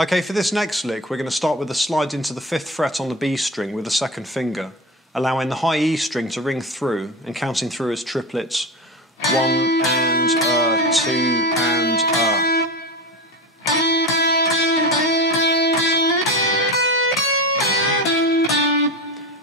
Okay, for this next lick, we're going to start with a slide into the fifth fret on the B string with the second finger, allowing the high E string to ring through and counting through as triplets one and uh, two and uh.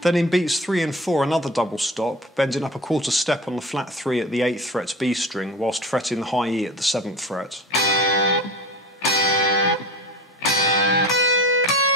Then in beats 3 and 4, another double stop, bending up a quarter step on the flat 3 at the 8th fret B string, whilst fretting the high E at the 7th fret.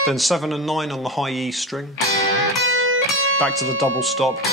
Then 7 and 9 on the high E string. Back to the double stop.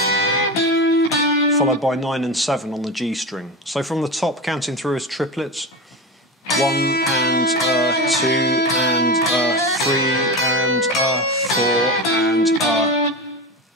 Followed by 9 and 7 on the G string. So from the top, counting through as triplets. 1 and uh, 2 and uh, 3 and uh, 4 and.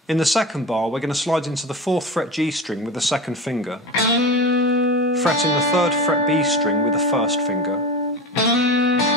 In the second bar, we're going to slide into the 4th fret G string with the second finger. Fretting the 3rd fret B string with the first finger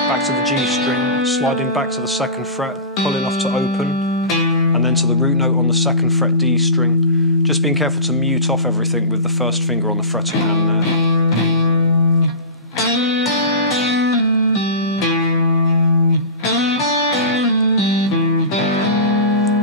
back to the G string, sliding back to the second fret, pulling off to open, and then to the root note on the second fret D string. Just being careful to mute off everything with the first finger on the fretting hand there.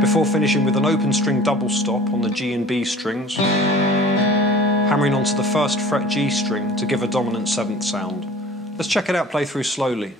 Before finishing with an open string double stop on the G and B strings, hammering onto the first fret G string to give a dominant seventh sound. Let's check it out play through slowly.